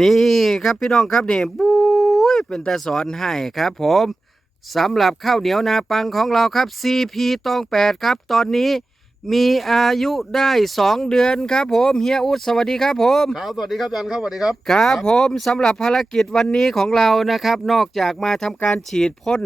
นี่ครับพี่น้องครับนี่บุ้ยเป็นแต่สอนให้ครับผมสำหรับข้าวเหนียวนาปังของเราครับ CP ตอง8ครับ ตอนนี้มีอายุได้ 2 เดือนครับผมเฮียอุดสวัสดีครับผมครับสวัสดีครับอาจารย์ครับสวัสดีครับครับผมสำหรับภารกิจวันนี้ของเรานะครับ นอกจากมาทำการฉีดพ่น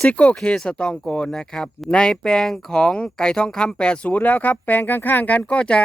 ซิโกเคสตองโกนนะครับ ในแปลงของไก่ทองคำ80 แล้วครับ แปลงข้างๆ กันก็จะ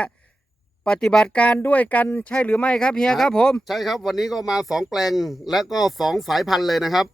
ปฏิบัติการด้วยกันใช่หรือไม่ครับเฮียครับผม ใช่ครับวันนี้ก็มา 2 แปลงและก็ 2 สายพันธุ์เลยนะครับ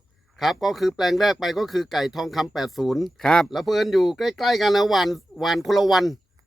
ครับก็คือแปลงแรกไปก็คือไก่ทองคำ80 ครับ แล้วเพื่อนอยู่ใกล้ๆกันนะหวานหวานคนละวัน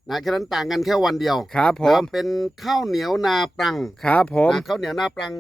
นะแค่นั้นต่างกันแค่วันเดียวครับผนะมเป็นข้าวเหนียวนาปรังครับผมนะข้าวเหนียวนาปรัง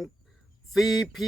CP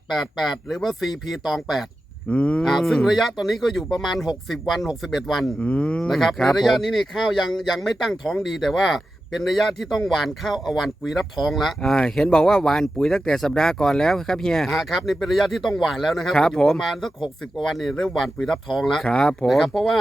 888หรือว่า CP ตอง8อืมอ่าซึ่งระยะตอนนี้ก็อยู่ประมาณ 60 วัน 61 วันอืมนะครับในระยะผมนี้นี่ข้าวยังยังไม่ตั้งท้องดีแต่ว่า เป็นระยะที่ต้องหว่านข้าวเอาหว่านปุ๋ยรับท้องแล้วอ่าเห็นบอกว่าหวานปุ๋ยตั้งแต่สัปดาห์ก่อนแล้วครับเฮียอ่าครับนี่เป็นระยะที่ต้องหว่านแล้วนะครับครับอยู่ผมประมาณสัก60กว่าวันนี่เริ่มหว่านปุ๋ยรับท้องแล้วครับผนะมครับเพราะว่า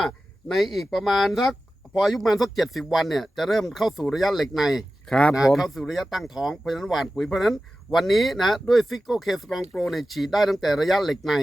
ในอีกประมาณสักพออายุประมาณสัก70วันเนี่ยจะเริ่มเข้าสู่ระยะเหล็กในครับนะผมเข้าสู่ระยะตั้งท้องเพราะฉะนั้นหว่านปุ๋ยเพราะฉะนั้นวันนี้นะด้วยซิโก้เคสตรองโปรเนี่ยฉีดได้ตั้งแต่ระยะเหล็กใน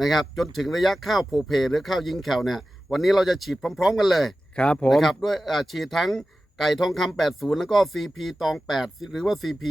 นะครับจนถึงระยะข้าวโพเพหรือข้าวยิงแขวเนี่ยวันนี้เราจะฉีดพร้อม ๆ กันเลยครับผมนะครับด้วยอ่าฉีดทั้ง ไก่ทองคำ80แล้วก็ CP ตอง8หรือว่า CP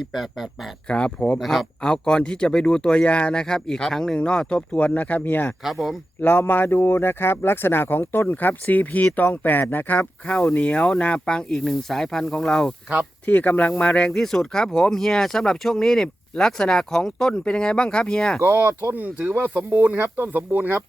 888ครับผมนะครับเอาเอาก่อนที่จะไปดูตัวยานะครับ อีกครับ ครั้งหนึ่งเนอะทบทวนนะครับเฮีย ครับผม เรามาดูนะครับลักษณะของต้นครับ CP ตอง 8 นะครับข้าวเหนียวนาปังอีกหนึ่งสายพันธุ์ของเรา ครับ ที่กำลังมาแรงที่สุดครับผมเฮียสำหรับช่วงนี้เนี่ยลักษณะของต้นเป็นยังไงบ้างครับเฮีย ก็ต้นถือว่าสมบูรณ์ครับ ต้นสมบูรณ์ครับ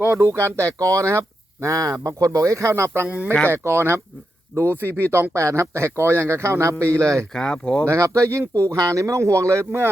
ก็ดูการแตกกอนะครับนะบางคนบอกเอ้ข้าวนาปรังไม่ครับ แตกกอนะครับ ดู CP ตอง8นะครับ แตกกออย่างกับข้าวนาปีเลยครับผมนะครับถ้ายิ่งปลูกห่างนี่ไม่ต้องห่วงเลยเมื่อ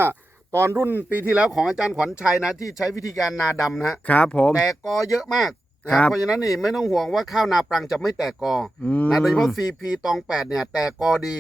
ตอนรุ่นปีที่แล้วของอาจารย์ขวัญชัยนะ ที่ใช้วิธีการนาดำนะฮะครับผมแตกกอเยอะมากนะครับเพราะฉะนั้นนี่ไม่ต้องห่วงว่าข้าวนาปรังจะไม่แตกกออืมนะโดยเฉพาะ CP ตอง8เนี่ยแตกกอดี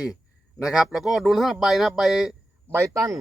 นะครับ แล้วก็ดูลักษณะใบนะใบใบตั้ง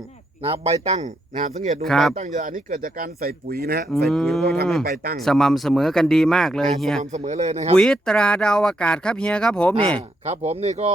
นะใบตั้งนะสังเกตดูใบตั้งเยอะอันนี้เกิดจากการใส่ปุ๋ยนะฮะใส่ปุ๋ยก็ทำให้ใบตั้งสม่ำเสมอกันดีมากเลยอ่าเฮียสม่ำเสมอเลยนะครัปุ๋ยตราดาวอากาศครับเฮียครับผมนี่อ่าครับผมนี่ก็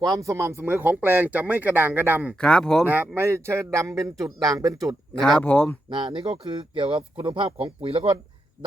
ความสม่ำเสมอของแปลงจะไม่กระด่างกระดำครับผมนะไม่ใช่ดำเป็นจุดด่างเป็นจุดนะคครัรับบผม นะนี่ก็คือเกี่ยวกับคุณภาพของปุ๋ยแล้วก็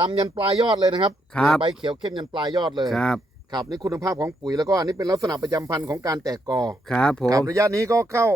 ดำยันปลายยอดเลยนะครับครับ ใบเขียวเข้มยันปลายยอดเลยครับครับนี่คุณภาพของปุ๋ยแล้วก็อันนี้เป็นลักษณะประจำพันธุ์ของการแตกกอครับผครัม บระยะนี้ก็เข้า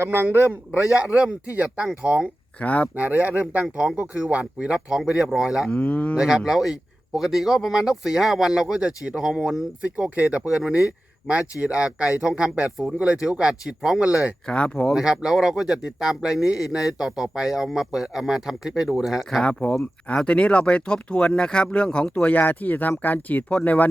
กำลังเริ่มระยะเริ่มที่จะตั้งท้องครับ นะระยะเริ่มตั้งท้องก็คือหว่านปุ๋ยรับท้องไปเรียบร้อยแล้วอืม นะครับแล้วอีกปกติก็ประมาณนักสี่ห้าวันเราก็จะฉีดฮอร์โมนฟิกโกเค แต่เพื่อนวันนี้ มาฉีดอ่าไก่ทองคำ80 ก็เลยถือโอกาสฉีดพร้อมกันเลยครับผมนะครับแล้วเราก็จะติดตามแปลงนี้อีกในต่อต่อๆไปเอามาเปิดเอามาทำคลิปให้ดูนะฮะครับผมเอาทีนี้เราไปทบทวนนะครับ เรื่องของตัวยาที่จะทำการฉีดพ่นในวัน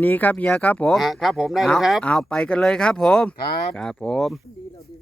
นี้ครับเฮียครับผมอะครับผมได้เลยครับเอาเอาไปกันเลยครับผมครับครับผม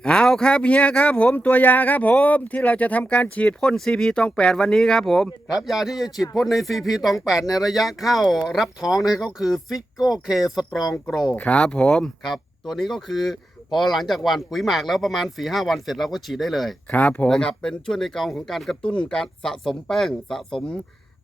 เอาครับเฮียครับผมตัวยาครับผมที่เราจะทำการฉีดพ่น CP ตอง 8 วันนี้ครับผมครับยาที่จะฉีดพ่นใน CP ตอง 8 ในระยะเข้ารับท้องนะก็คือฟิกโกเคสตรองโกรครับผมครับ ตัวนี้ก็คือพอหลังจากหว่านปุ๋ยหมากแล้วประมาณ4-5วันเสร็จเราก็ฉีดได้เลยครับผม นะครับเป็นช่วยในกองของการกระตุ้นการสะสมแป้งสะสม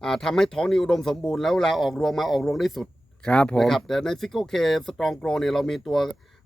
อ่าทำให้ท้องนี่อุดมสมบูรณ์แล้วเวลาออกรวงมาออกรวงได้สุดครับผม นะครับแต่ในฟิกโกเคสตรองโกรเนี่ยเรามีตัว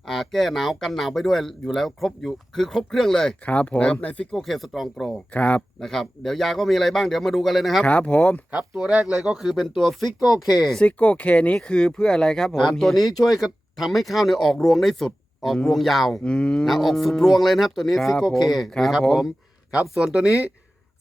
อ่าแก้หนาวกันหนาวไปด้วยอยู่แล้วครบอยู่คือครบเครื่องเลยครับผนะม ครับในฟิกโกเคสตรองโกรครับ นะครับเดี๋ยวยาก็มีอะไรบ้างเดี๋ยวมาดูกันเลยนะครับ ครับผม ครับตัวแรกเลยก็คือเป็นตัวฟิกโกเคซิโก้เคนี้คือเพื่ออะไรครับผมตัวนี้ช่วยกระ ทำให้ข้าวเนี่ยออกรวงได้สุด ออกรวงยาวอืมนะออกสุดรวงเลยนะครับ ตัวนี้ครับฟิกโกเคผมครับนะครับผมผมครับส่วนตัวนี้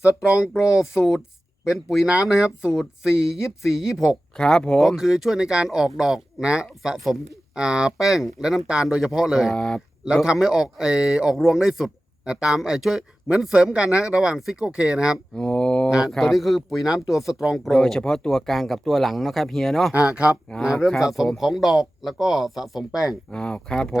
สตรองโปรสูตรเป็นปุ๋ยน้ำนะครับ สูตร 4 24 26 ครับผก็มคือช่วยในการออกดอกนะสะสมอ่าแป้งและน้ำตาลโดยเฉพาะเลยครับแล้วทำให้ออกไอออกรวงได้สุดนะ ตามไอช่วยเหมือนเสริมกันนะระหว่างฟิกโกเคนะครับโอ้นะครับตัวนี้คือปุ๋ยน้ำตัวสตรองโปรโดยเฉพาะตัวกลางกับตัวหลังเนาะครับเฮียเนาะ อ่าครับอ่านะเริ่มครัสะบสมผม ของดอกแล้วก็สะสมแป้งอ้าวครับผค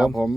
รัมบผม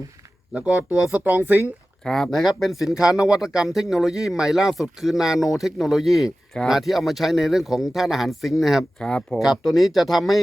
แล้วก็ตัวสตรองซิงครับนะครับเป็นสินค้านวัตกรรมเทคโนโลยีใหม่ล่าสุดคือนาโนเทคโนโลยีครับนะที่เอามาใช้ในเรื่องของธาตุอาหารซิงค์นะครับ ครับผม ครับตัวนี้จะทำให้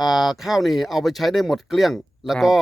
อ่าข้าวนี่เอาไปใช้ได้หมดเกลี้ยง แล้วก็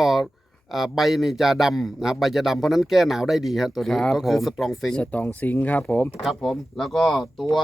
อ่าใบนี่จะดำนะครับใบจะดำเพราะฉะนั้นแก้หนาวได้ดีครับตัวนี้ครับก็คือผม สตรองซิงค์สตองซิงค์ครับผมครับผมแล้วก็ตัว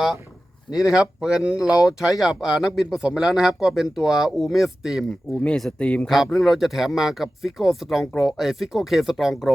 นี้นะครับเพื่อนเราใช้กับอ่านักบินผสมไปแล้วนะครับ ก็เป็นตัวอูเมสตีม อูเมสตรีมคครัรับบซึ่งเราจะแถมมากับฟิโก้สตรองโกรเอฟิโก้เคสตรองโกร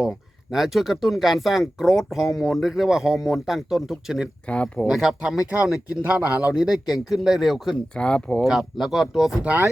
นะช่วยกระตุ้นการสร้างโกรทฮอร์โมนหรือเรียกว่าฮอร์โมนตั้งต้นทุกชนิดครับผมนะครับทำให้ข้าวในยกินธาตุอาหารเหล่านี้ได้เก่งขึ้นได้เร็วขึ้นครับผม ครับแล้วก็ตัวสุดท้าย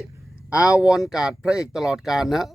อาวอนการ์ดพระเอกตลอดการนะ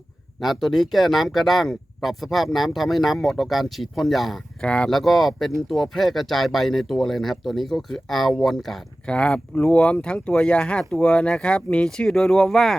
นะตัวนี้แก้น้ำกระด้าง ปรับสภาพน้ำทำให้น้ำเหมาะต่อการฉีดพ่นยา ครับแล้วก็เป็นตัวแพร่กระจายใบในตัวเลยนะครับ ตัวนี้ก็คืออาวอนการ์ดครับ รวมทั้งตัวยา 5 ตัวนะครับ มีชื่อโดยรวมว่า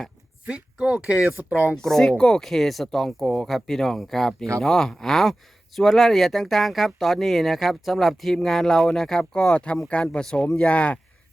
ซิโกเคสตรองโกร ซิโกเคสตองโกครับพี่น้องครับนี่ครับ เนาะเอาส่วนรายละเอียดต่างๆครับ ตอนนี้นะครับสำหรับทีมงานเรานะครับ ก็ทำการผสมยา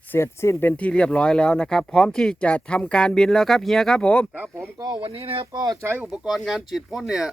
เสร็จสิ้นเป็นที่เรียบร้อยแล้วนะครับ พร้อมที่จะทำการบินแล้วครับเฮียครับผม ครับผมก็วันนี้นะครับก็ใช้อุปกรณ์งานฉีดพ่นเนี่ย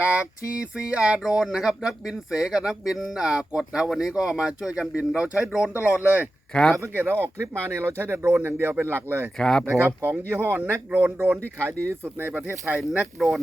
จาก TCR โดรนนะครับ นักบินเสกับนักบินอ่ากดนะครับวันนี้ก็มาช่วยกันบิน เราใช้โดรนตลอดเลยครับ นะสังเกตเราออกคลิปมาเนี่ยเราใช้แต่โดรนอย่างเดียวเป็นหลักเลยครับนะผครัมบของยี่ห้อ n น c โดรนโดรนที่ขายดีที่สุดในประเทศไทย n น c โดรน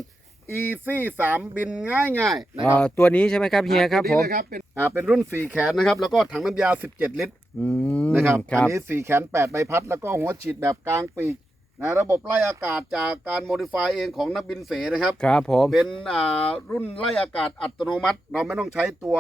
Easy 3บินง่ายๆนะเอ่ครัอตัวนี้ใช่ไหมครับเฮียครับตัวผนี้มเลยครับเป็นอ่าเป็นรุ่น4แขนนะครับ แล้วก็ถังน้ำยา 17 ลิตรอืมนะครับคอัรับ นี้4แขน 8 ใบพัด แล้วก็หัวฉีดแบบกลางปีกนะระบบไล่อากาศจากการโมดิฟายเองของนักบินเสนะครับ ครับผม เป็นอ่ารุ่นไล่อากาศอัตโนมัติ เราไม่ต้องใช้ตัว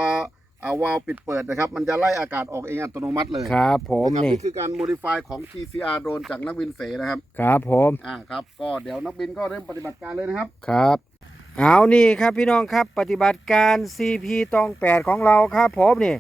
อ่าวาล์วปิดเปิดนะครับ มันจะไล่อากาศออกเองอัตโนมัติเลยครับผมนะครับนี่ นี่คือการโมดิฟายของ TCR โดรนจากนักบินเสนะครับ ครับผม อ่าครับ ก็เดี๋ยวนักบินก็เริ่มปฏิบัติการเลยนะครับ ครับ เอานี่ครับพี่น้องครับปฏิบัติการ CP ตองแปดของเราครับผมนี่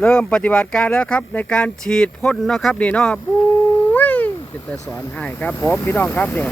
เริ่มปฏิบัติการแล้วครับในการฉีดพ่นเนาะครับนี่เนาะบุ้ยจะแต่สอนให้ครับผมพี่น้องครับเนี่ย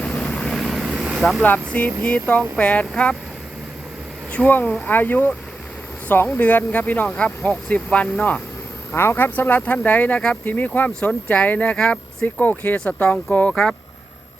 สำหรับ CP ตองแปดครับ ช่วงอายุ 2 เดือนครับพี่น้องครับ 60 วันเนาะเอาครับสำหรับท่านใดนะครับ ที่มีความสนใจนะครับซิโก้เคสตองโกครับ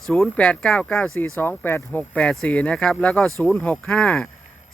0899428684 นะครับ แล้วก็ 065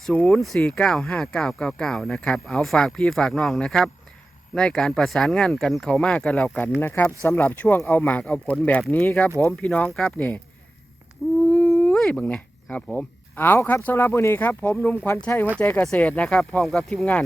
0495999 นะครับ เอาฝากพี่ฝากน้องนะครับ ในการประสานงานกันเขามากกันแล้วกันนะครับสำหรับช่วงเอาหมากเอาผลแบบนี้ครับผมพี่น้องครับนี่อุ้ยบังเนี่ยครับผมเอาครับสำหรับวันนี้ครับผมนุ่มขวัญชัยหัวใจเกษตรนะครับ พร้อมกับทีมงาน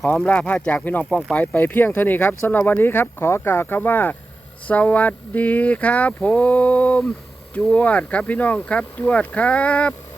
ขอมลาผ้าจากพี่น้องป้องไปไปเพียงเท่านี้ครับสำหรับวันนี้ครับขอกล่าวคำว่า สวัสดีครับผม จวดครับพี่น้องครับจวดครับ